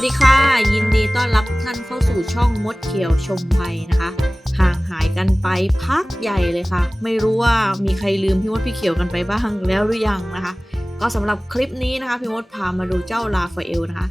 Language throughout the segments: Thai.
วัสดีค่ะ ยินดีต้อนรับท่านเข้าสู่ช่องมดเขียวชมภัยนะคะห่างหายกันไปพักใหญ่เลยค่ะ ไม่รู้ว่ามีใครลืมพี่มดพี่เขียวกันไปบ้างแล้วหรือยังนะคะ ก็สำหรับคลิปนี้นะคะพี่มดพามาดูเจ้าลาฟาเอลนะคะ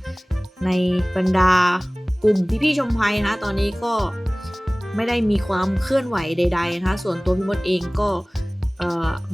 ในบรรดากลุ่มพี่ๆชมภัยนะคะตอนนี้ก็ไม่ได้มีความเคลื่อนไหวใด ๆ นะคะ ส่วนตัวพี่มดเองก็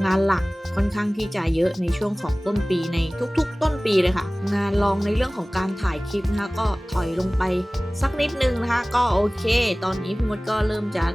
งานหลักค่อนข้างที่จะเยอะในช่วงของต้นปีในทุกๆ ต้นปีเลยค่ะ งานลองในเรื่องของการถ่ายคลิปนะคะก็ถอยลงไปสักนิดนึงนะคะ ก็โอเค ตอนนี้พี่มดก็เริ่มจะ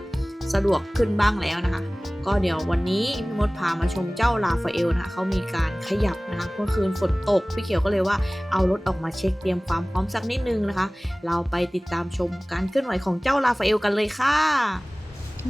สะดวกขึ้นบ้างแล้วนะคะ ก็เดี๋ยววันนี้พี่มดพามาชมเจ้าลาฟาเอลนะคะเขามีการขยับนะคะเมื่อคืนฝนตก พี่เขียวก็เลยว่าเอารถออกมาเช็คเตรียมความพร้อมสักนิดนึงนะคะ เราไปติดตามชมการเคลื่อนไหวของเจ้าลาฟาเอลกันเลยค่ะ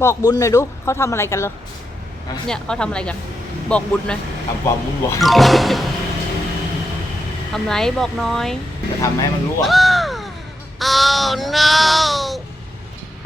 บอกบุญหน่อยดูเขาทำอะไรกันเลย เนี่ยเขาทำอะไรกัน บอกบุญหน่อยทำความวุ่นวายทำไรบอกหน้อย จะทำให้มันรั่ว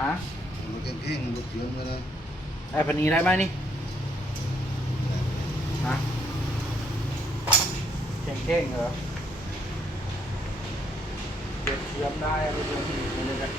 ฮะมันแข็งๆมันเสียงกันนะได้พันนี้ได้ไหมนี่ฮะเก่งๆเหรอเก็บเทียมได้ไม่เทียมที่นี่เลยกัน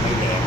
ไม่แรง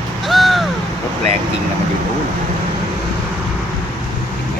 รถแรงจริงนะมันอยู่นู้นจริงไหม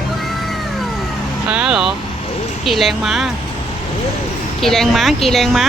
ม้าเหรอ กี่แรงม้า กี่แรงม้า กี่แรงม้า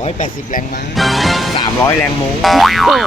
ร้อยแปดสิบแรงม้าสามร้อยแรงโม้โอ้ย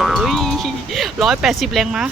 ร้อยแปดสิบแรงม้า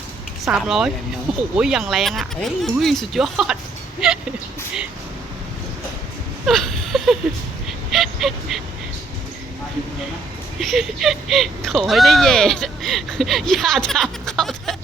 สามร้อยโอ้โหอย่างแรงอะเฮ้ยอุ้ยสุดยอด ขอให้ได้เหย็ดอย่าทำเขาเถอะ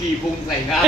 โอ้ยอะไรกันเนี่ยขี่พุงใส่หน้า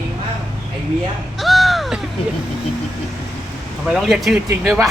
เองมั่งไอเวียงทำไมต้องเรียกชื่อจริงด้วยวะ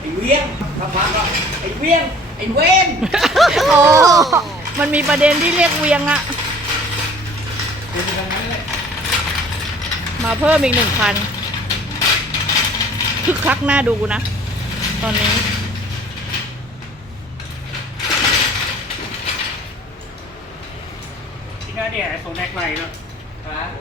ไอเวียงทำพักก็ไอเวียงไอเวนโอ้มันมีประเด็นที่เรียกเวียงอะมาเพิ่มอีกหนึ่งพันคึกคักหน้าดูนะ ตอนนี้ ที่นั่น เนี่ยโซนแอคไลน์เนาะ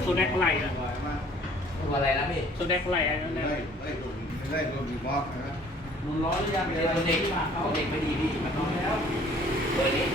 โซนแอคไลน์เนาะตัวอะไรนะพี่โซนแอคไลน์อันนั้นได้เนี่ยได้โดนได้โดนบีบล็อกนะมันร้อนหรือยังเด็กเด็กเด็กไม่ดีพี่มันน้อยแล้วเบอร์นี้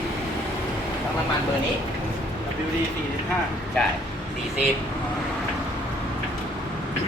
ต้องน้ำมันเบอร์นี้วิวดีสี่สิบห้าใช่สี่สิบ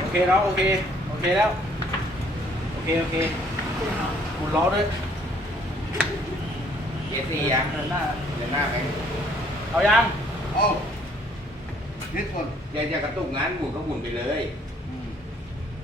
โอเคแล้วโอเคโอเคแล้ว โอเคโอเคหมุนล้อด้วยเจ็ดสี่ยังเดินหน้าเดินหน้าไปเอายัง เอ้านิดก่อนอย่าอย่ากระตุกงานหมุนก็หมุนไปเลย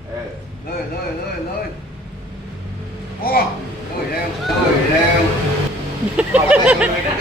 เออเลยเลยเลยเลยโอ้เลยแล้วเลยแล้ว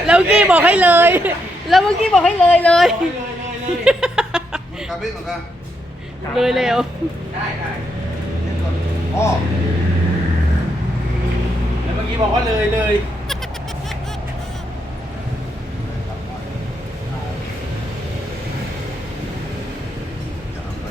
แล้วเมื่อกี้บอกให้เลย แล้วเมื่อกี้บอกให้เลยเลย เลยเลยเลยมันกลับไปก่อนนะเลยเร็ว ได้ได้นิดก่อนอ๋อแล้วเมื่อกี้บอกว่าเลยเลย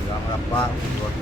ยอมรับบ้างกด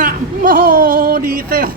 นะ โมดีเซล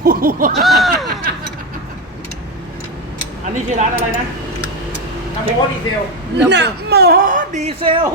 อันนี้ชื่อร้านอะไรนะทำโมดีเซลนะโมดีเซล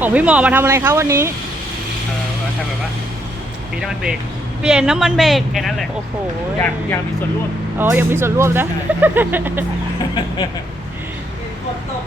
ของพี่หมอมาทำอะไรคะวันนี้ เออทำแบบว่าปีน้ำมันเบรก เปลี่ยนน้ำมันเบรก แค่นั้นแหละ โอ้โห อยากอยากมีส่วนร่วมอ๋อยังมีส่วนร่วมนะเป็นฝนตก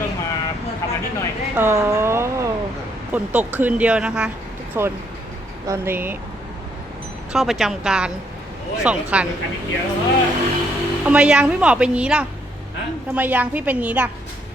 ต้องมาทำอันนิดหน่อยอ๋อฝนตกคืนเดียวนะคะทุก คน ตอนนี้ เข้าประจำการสองคันคันนิดเดียวเออทำไมยางพี่หมอเป็นงี้ล่ะฮะทำไมยางพี่เป็นงี้ล่ะ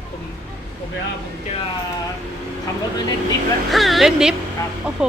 เผมจะผมจะทำรถด้วยเล่นดิฟแล้วเล่นดิฟครับโอ้โห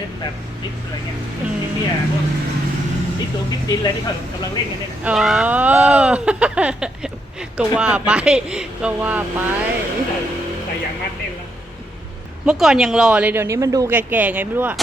เล่นแบบดิฟอะไรเงี้ยอืมดิฟเนี่ยพวกดิฟตัวดิฟดินอะไรที่เขากำลังเล่นกันเนี่ยอ๋อก็ว่าไป ก็ว่าไป เมื่อก่อนยังรอเลยเดี๋ยวนี้มันดูแก่ๆไงไม่รู้อะ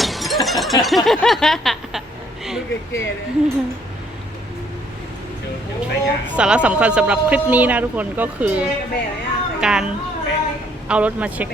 ดูเก๋ๆเลยเจอเจอใส่ยางสาระสำคัญสำหรับคลิปนี้นะทุกคนก็คือการเอารถมาเช็ค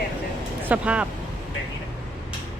สภาพ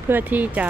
เพื่อที่จะ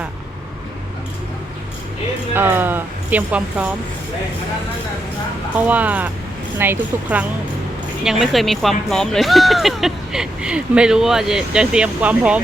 เอ่อเตรียมความพร้อม เพราะว่าในทุกๆ ครั้งยังไม่เคยมีความพร้อมเลย ไม่รู้ว่าจะจะเตรียมความพร้อม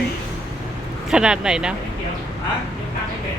ขนาดไหนนะ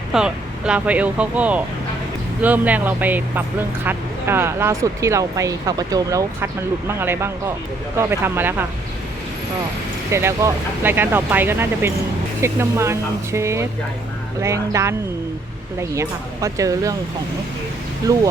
เพราะลาฟาเอลเขาก็เริ่มแรกเราไปปรับเรื่องคัดอ่าล่าสุดที่เราไปเขากระโจมแล้วคัดมันหลุดบ้างอะไรบ้างก็ ก็ไปทำมาแล้วค่ะ ก็เสร็จแล้วก็รายการต่อไปก็น่าจะเป็นเช็คน้ำมันเช็คแรงดันอะไรอย่างเงี้ยค่ะ ก็เจอเรื่องของรั่ว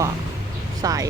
สาย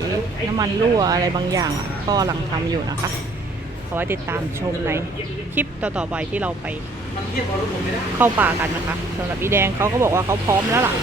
น้ำมันรั่วอะไรบางอย่างอะก็กำลังทำอยู่นะคะ ขอไว้ติดตามชมในคลิปต่อๆไปที่เราไปเทียบกับรถผมไม่ได้เข้าป่ากันนะคะสำหรับอีแดงเขาก็บอกว่าเขาพร้อมแล้วล่ะ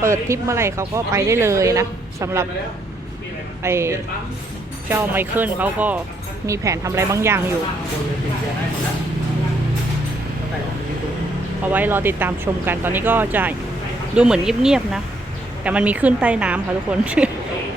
เปิดทริปเมื่อไหร่เขาก็ไปได้เลยนะสำหรับไอเจ้าไมเคิลเขาก็มีแผนทำอะไรบางอย่างอยู่ เอาไว้รอติดตามชมกันตอนนี้ก็จะดูเหมือนเงียบๆนะ แต่มันมีขึ้นใต้น้ำค่ะทุกคน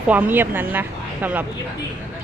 ความเงียบนั้นนะสำหรับ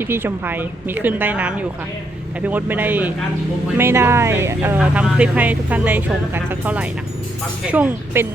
พี่ๆชมภัยมีขึ้นใต้น้ำอยู่ค่ะ แต่พี่มดไม่ได้ไม่ได้เอ่อทำคลิปให้ทุกท่านได้ชมกันสักเท่าไหร่นะช่วงเป็น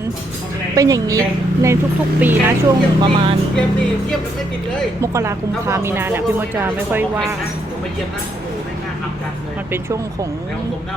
เป็นอย่างนี้ในทุกๆ ปีนะช่วงประมาณเกมนี่เทียบกันไม่ติดเลยมกราคมพามีนาเนี่ยพี่มดจะไม่ค่อยว่างผมไปเยี่ยมนะโอ้โหไม่น่าทำกันเลย มันเป็นช่วงของ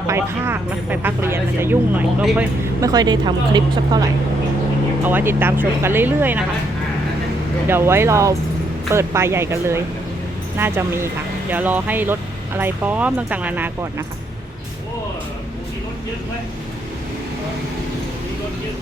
ปลายภาคนะปลายภาคเรียนมันจะยุ่งหน่อยก็ค่อยไม่ค่อยได้ทำคลิปสักเท่าไหร่ เอาไว้ติดตามชมกันเรื่อยๆนะคะ เดี๋ยวไว้รอเปิดปลายใหญ่กันเลย น่าจะมีค่ะ เดี๋ยวรอให้รถอะไรพร้อมต่างๆนานาก่อนนะคะโอ้มีรถเยอะไหมมีรถเยอะ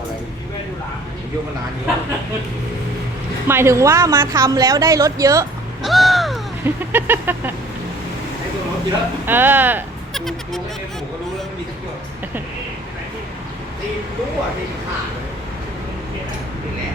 อะไรอายุมานานอยู่หมายถึงว่ามาทำแล้วได้รถเยอะให้ตัวรถเยอะเออดูดูไม่ในหมู่ก็รู้แล้วไม่มีสักหยดตีนรู้อะตีนขาดเลยนี่แหละ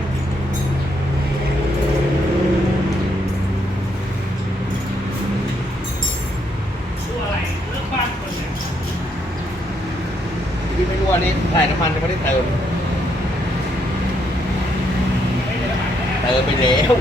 รู้อะไรเรื่องบ้านคนเนี่ย ที่ไม่ ไต้ท่าน้ำมันยังไม่ได้เติม เติมไปแล้ว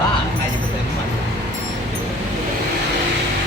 บ้าใครจะไปเติมน้ำมัน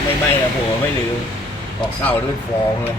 ไม่ไม่นะผัวไม่ลืมออกเก้าด้วยฟองเลย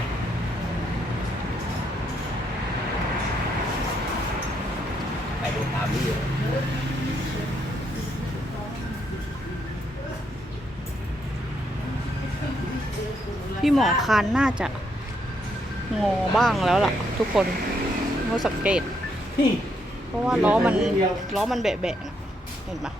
ไปดูตามนี่อยู่พี่หมอคานน่าจะ งอบ้างแล้วล่ะ ทุกคนเขาสังเกตนี่เพราะว่าล้อมันล้อมันแบะๆน่ะเห็นปะ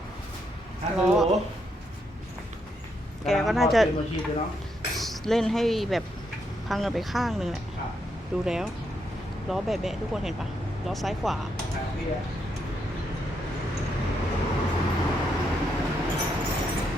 ฮัลโหลแกก็น่าจะเตรียมอาชีพเลยเนาะเล่นให้แบบพังกันไปข้างหนึ่งแหละครับดูแล้ว ล้อแบะๆทุกคนเห็นปะล้อซ้ายขวา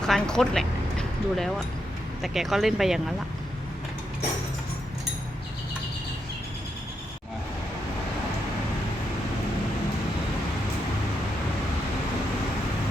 คานคดแหละ ดูแล้วอะแต่แกก็เล่นไปอย่างนั้นล่ะ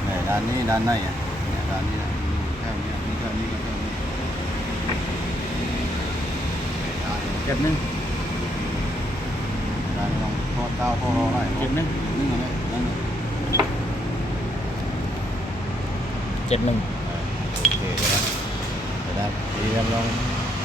เนี่ยด้านนี้ด้านในอะเนี่ยด้านนี้นะแค่นี้นี่แค่นี้ก็แค่นี้ด้านเจ็ดหนึ่งด้านลองทอดเต้าทอดรอได้เจ็ดหนึ่งนี่ไงนั่นเจ็ดหนึ่งโอเคครับแต่ได้ทีนี้ลอง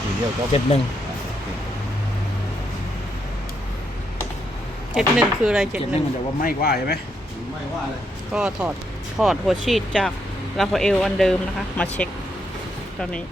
ทีเดียวก็เจ็ดหนึ่งเจ็ดหนึ่งคืออะไรเจ็เจ็ดดหหนึ่นึ่งงมันจะว่าไม่ว่าใช่ไหมไม่ว่าเลยก็ถอด ถอดหัวฉีดจากราฟาเอลอันเดิมนะคะ มาเช็คตอนนี้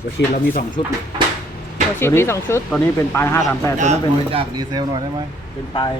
หัวฉีดเรามีสองชุดนี่หัวฉีดมีสองชุด ตัวนี้เป็นปลายห้าสามแปดตัวนั้นเป็นบริจาคดีเซลหน่อยได้ไหมเป็นปลาย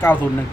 เก้าศูนย์หนึ่ง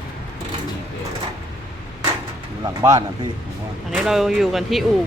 อยู่หลังบ้านนะพี่ผมว่าอันนี้เราอยู่กันที่อู่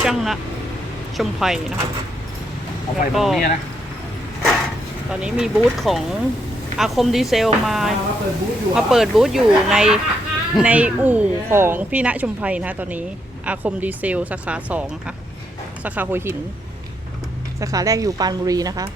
ช่างนะชมไผ่นะคะเอาไปแบบนี้นะตอนนี้มีบูธของอาคมดีเซลมามาเปิดบูธอยู่ใน ในอู่ของพี่ณชุมไพนะตอนนี้ อาคมดีเซลสาขาสองค่ะ สาขาหัวหิน สาขาแรกอยู่ปานบุรีนะคะ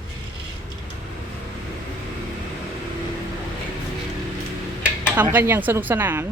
ทำกันอย่างสนุกสนาน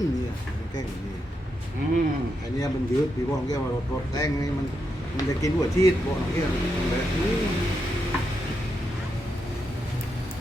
นี่แก้งอย่างนี้อืมอันเนี้ยมันยืดพี่บอกแกว่ารถรถแต้งนี่มันมันจะกินหัวชีสบอกแกแบบนี้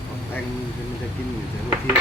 รถแต้งมันจะกินแต่หัวชีส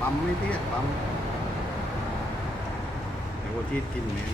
ปั๊มไม่เตี้ยปั๊มแต่หัวที่กินเนี่ย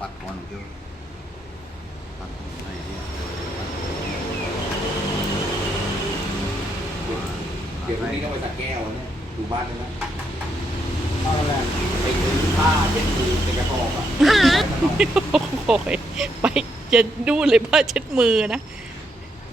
ปัดก่อนเดียวปัดอะไรเนี่ย เดี๋ยวพรุ่งนี้ต้องไปสักแก้วเนี่ยดูบ้านเลยนะ เอาละ ไปซื้อผ้าเช็ดมือเป็นกระสอบอะ โอ้ยไปจะดู เลยผ้าเช็ดมือนะ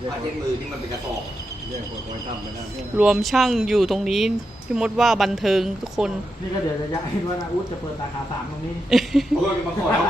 ผ้าเช็ดมือที่มันเป็นกระสอบแย่คนคอยทำไปแล้วเนี่ยรวมช่างอยู่ตรงนี้พี่มดว่าบันเทิงทุกคน นี่ก็เดี๋ยวจะย้ายว่านาอุดจะเปิดสาขาสามตรงนี้เออมาขอเรา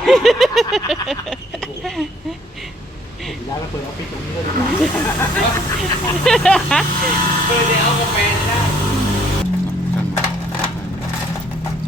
ย้ายมาเปิดออฟฟิศตรงนี้เลยดีกว่าเออเดี๋ยวเอากาแฟได้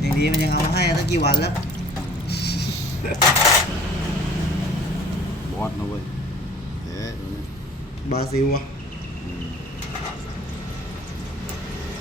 อย่างดีมันยังเอาให้ตั้งกี่วันแล้ว บอสนะเว้ยเอ๊ะบราซิลอะ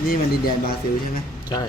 นี่มันดินแดนบราซิลใช่ไหมใช่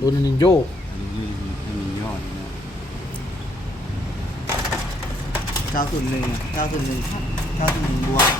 ดูนินโยอันนี้อันนี้ยอดนะ901อะ901ครับ901บวก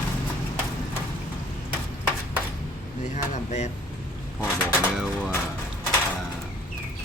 ใน538พ่อบอกแล้วว่าอ่า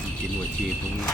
มันกินหัวชีสตรงนี้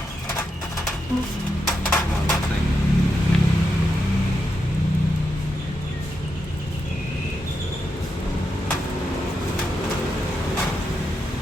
ว่ารถแต่ง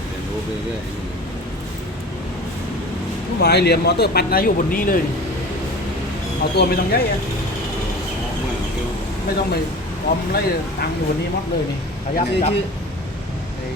เรียนรู้ไปเรื่อย ผู้หมายเหรียญมอเตอร์ปัดนาอยู่บนนี้เลย เอาตัวไม่ต้องย้ายอะเหมือนเดียวไม่ต้องไปออมไล่ตังค์อยู่บนนี้หมดเลยนี่พยายามชื่อจับชื่อไอ้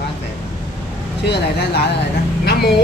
ร้านแสนชื่ออะไรนะร้านอะไรนะน้ำหมู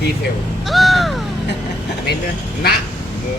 ดีเซลเน้นด้วยนะหมู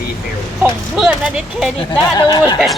ดีเซลของเพื่อนนะดิสเครดิตน่าดูเลย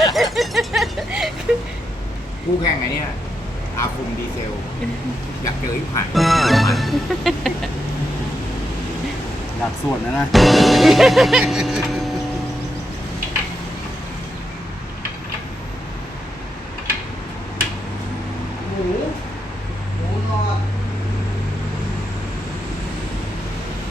คู่แข่งไงเนี่ยอาคุมดีเซล อยากเจอที่ผ่านอยากส่วนนะนะ หมู หมูทอด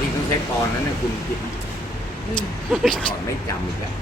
นี่ต้องใช้ปอนนั้นนะคุณผิดก่อนไม่จำอีกแล้ว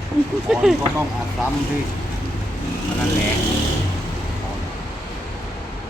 ก่อนก็ต้องอัดซ้ำที่ อันนั่นแหละ ก่อน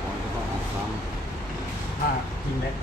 ก่อนก็ต้องอัดซ้ ถ้ากินเล็ก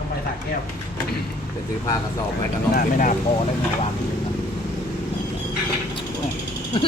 ต้องไปสักแก้วจะซื้อผ้ากระสอบไปกระนไม่องน่าไม่น่าพอแล้วเนี่ยวางนี่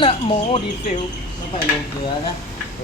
นะโมดีเซลต้องไปลงเกลือนะ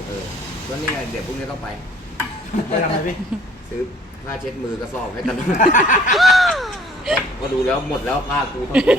เออก็นี่ไงเดี๋ยวพรุ่งนี้ต้องไปไปทำอะไรพี่ซื้อผ้าเช็ดมือกระสอบให้กันก็ดูแล้วหมดแล้วผ้ากูทั้งปี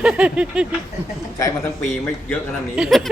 ใช้มาทั้งปีไม่เยอะขนาดนี้เลย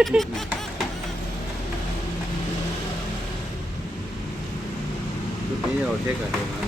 ำชุดนี้เราเช็คกับเดียวกัน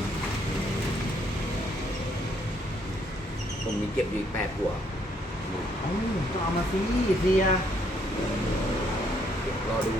ผมมีเก็บอยู่อีกแปดหัวเอ้าก็เอามาซีเสียรอดู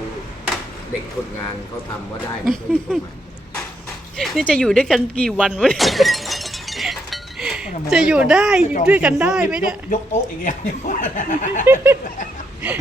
เด็กฝึกงานเขาทำว่าได้ไหมเขาอยู่ประมาณนี่จะอยู่ด้วยกันกี่วันวะเนี่ย จะอยู่ได้อยู่ด้วยกันได้ไหมเนี่ย ยกโต๊ะอีกอย่างนี้ว่าไม่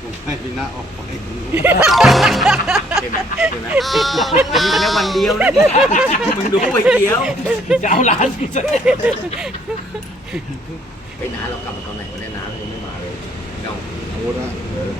ผมให้พี่ณะออกไปคุณรู้เห็นไหมเห็นไหมมีแค่วันเดียวนะมึงดูไปเดียว จะเอาร้านพี่จะ ไปน้าเรากลับมาตอนไหนวันนี้น้าเรายังไม่มาเลยน้องอาวุธอะเออ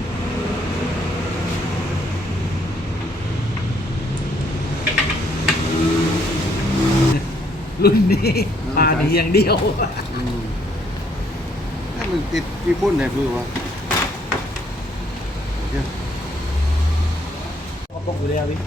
รุ่นนี้มาดีอย่างเดียวอืมนั่นมันติดพี่ปุ้นไหนพื้นวะเดี๋ยวก็ตกอยู่แล้วพี่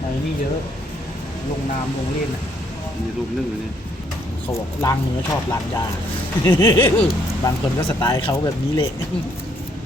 ในนี่เยอะ ลงน้ำลงเล่นน่ะมีรูปนึ่งอยู่นี่ เขาบอกล้างเนื้อชอบล้างยา บางคนก็สไตล์เขาแบบนี้แหละ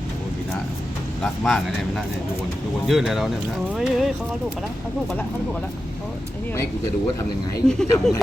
โอ้ยพี่ณะรักมากนะเนี่ยพี่ณะเนี่ยดูคนดูคนยื่นเลยเราเนี่ยพี่ณะเฮ้ยเฮ้ยเขาเอาถูกกันแล้วเขาถูกกันแล้วเขาถูกกันแล้วเขาไอ้นี่ไม่กูจะดูว่าทำยังไงจำไง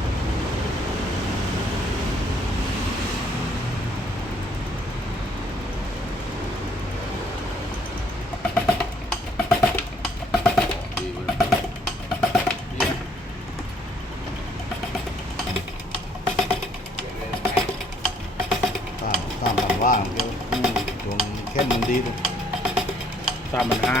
ามพันห้า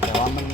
แต่ว่ามัน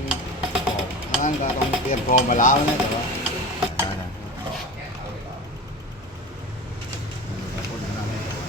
ออกทานั้นก็ต้องเตรียมพร้อมมาแล้วนะแต่ว่าได้นะแต่คนนั้นไม่แต่ว่า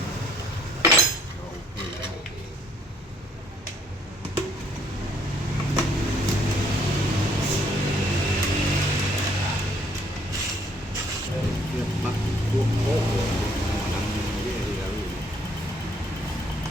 เล้วเรื่องมักพวกโป๊ะเลยมาทำเรื่องที่เราอยู่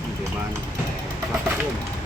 มันเดี๋ยวมันรับท่ว ม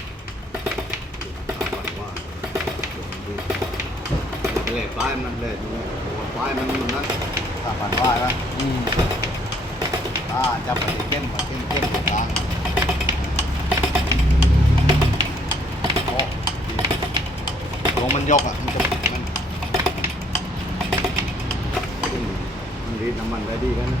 รีดน้ำมันได้ดีกันนะ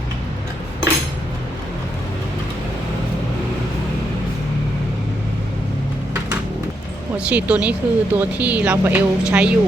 หัวฉีดตัวนี้คือตัวที่ราฟาเอลใช้อยู่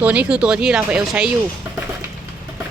ตัวนี้คือตัวที่ราฟาเอลใช้อยู่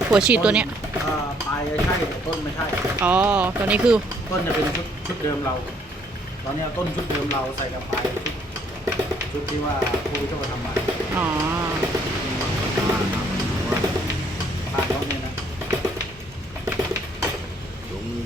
หัวฉีดตัวเนี้ยอ่าปลายจะใช่แต่ต้นไม่ใช่ อ๋อ ตัวนี้คือ ต้นจะเป็นชุดชุดเดิมเรา ตอนนี้เอาต้นชุดเดิมเราใส่กับปลายชุดชุดที่ว่าผู้ที่เขาทำมาอ๋อ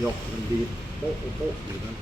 ยกมันดีดโป๊ะโป๊ะอยู่นั่น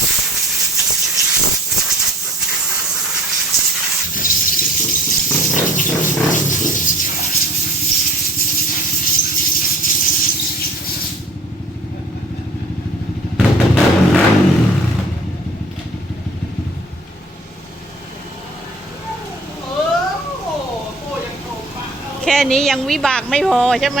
นี้ยังวิบากไม่พอใช่ไหม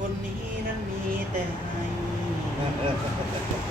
คนนี้นั้นมีแต่ให้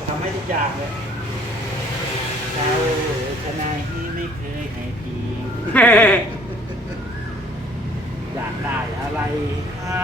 ทำให้ทุกอย่างเลยเราทนายที่ไม่เคยให้ทีอยากได้อะไรหา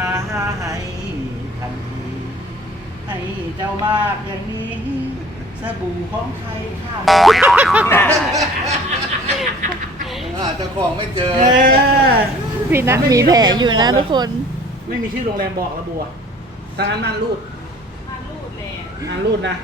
ให้ทันทีให้เจ้ามากอย่างนี้ สบู่ของใครข้ามอ่าเจ้าของไม่เจอ เออ พี่นัทมีแผลอยู่นะทุกคน ไม่มีชื่อโรงแรมบอกระบัวทางนั้นม่านรูดม่านรูดแหละม่านรูดนะ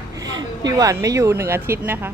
พี่หวานไม่อยู่หนึ่งอาทิตย์นะคะ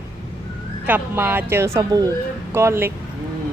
กลับมาเจอสบู่ก้อนเล็ก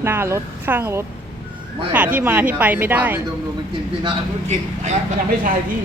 หน้ารถข้างรถ หาที่มาที่ไปไม่ได้ดูดูมันกินพี่นะมันกินไอ้มันยังไม่ใช่ที่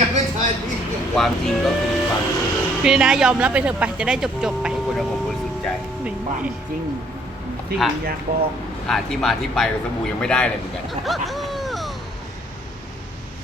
ยังไม่ใช่ที่ความจริงก็คือความจริงพี่นะยอมรับไปเถอะไปจะได้จบจบๆไปทุกคนผมบริสุทธิ์ใจนี่ความจริง ที่ฮะอยากบอกหาที่มาที่ไปกับสบู่ยังไม่ได้เลยเหมือนกัน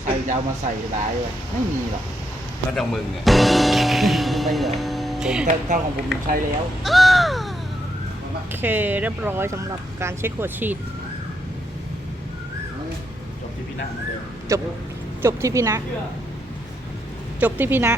ใครจะเอามาใส่ร้ายเลยไม่มีหรอกก็ต้องมึงอะไม่เหรอผมถ้าถ้าของผมใช้แล้วโอเคเรียบร้อยสำหรับการเช็คหัวฉีด จบที่พี่นะเหมือนเดิมจบจบที่พี่นะ จบที่พี่นะ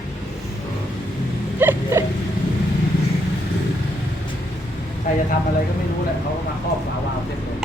ใครจะทำอะไรก็ไม่รู้แหละเขาก็มาครอบฝาวาวเส้นเลย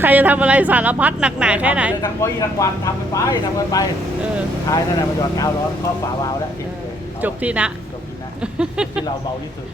ใครจะทำอะไรสารพัดหนักหนาแค่ไหน ทำปเลยทั้งวันทั้งวันทำกันไปทำกันไปเออ ท้ายนั่นแหละมันหยอดกาวร้อนครอบฝาวาวแล้วเออจบที่นะ จบที่นะที่เราเบาที่สุด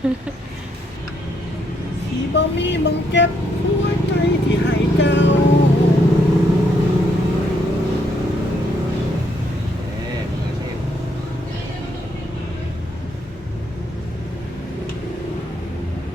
ที่บ่มีมองเก็บหัวใจที่ให้เจ้า เอ๊ะมืออาชีพ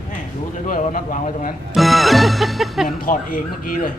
แหมรู้ซะด้ วยว่านัดวางไว้ตรงนั้น เหมือนถอดเองเมื่อกี้เลย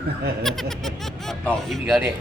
ตัดต่อคลิปอีกแล้วเด็ก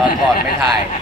ตอนก่อนไม่ถ่ายเลย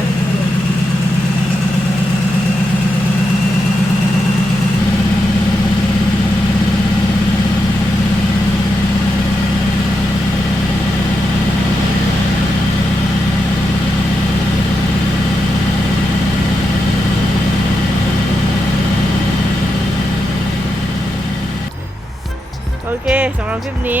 รับคลิปนี้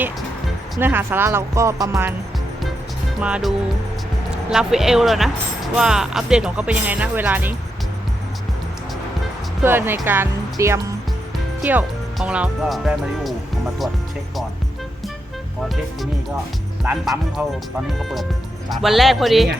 เนื้อหาสาระเราก็ประมาณมาดูลาฟิเอลเลยนะ ว่าอัปเดตของเขาเป็นยังไงนะเวลานี้ เพื่อในการเตรียมเที่ยวของเรา ก็ได้มาอยู่ผมมาตรวจเช็คก่อน พอเช็คที่นี่ก็ร้านปั๊มเขาตอนนี้เขาเปิดสาขาวันแรกพอดีนี่ไง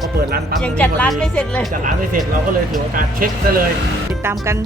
พอเปิดร้านปั๊มยังจัดร้านไม่เสร็จเลย จัดร้านไม่เสร็จเราก็เลยถือโอกาสเช็คซะเลย ติดตามกัน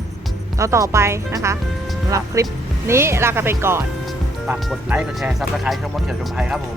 ต่อต่อๆไปนะคะสำหรับคลิปนี้ลากันไปก่อน ฝากกดไลค์ กดแชร์ซับสไครต์ช่องมดเขียวชมภัยครับผม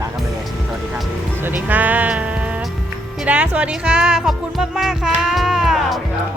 ลากันไปเลย สวัสดีครับ สวัสดีค่ะ พี่แดนสวัสดีค่ะ ขอบคุณมากมากๆค่ะ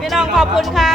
พี่น้องขอบคุณค่ะ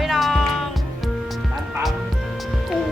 พี่น้องร้านปั๊มอู่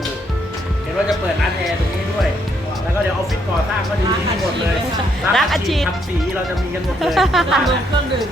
เห็นว่าจะเปิดร้านแอร์ตรงนี้ด้วย แล้วก็เดี๋ยวออฟฟิศก่อสร้างก็ดีที่หมดเลยร้านอาชีพทำสีเราจะมีกันหมดเลยเครื่องดื่ม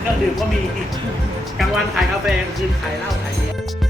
เครื่องดื่มก็มีกลางวันขายกาแฟกลางคืนขายเหล้าขายเบียร์